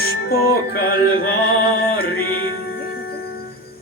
szukasz po Kalwarii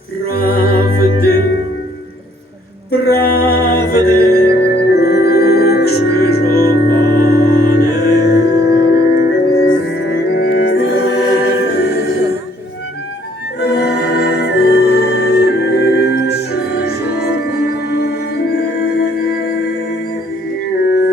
prawdy, prawdy ukrzyżowanej.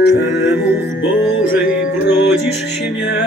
Czemu w Bożej brodzisz śmierci?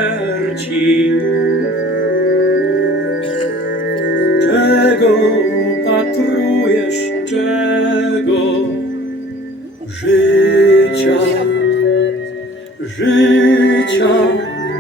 patrujesz czego życia, życia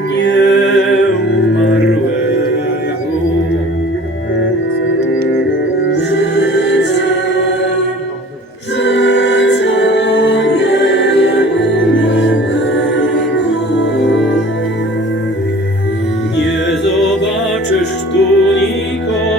nieumarłego. Życie. Nie zobaczysz tu nikogo.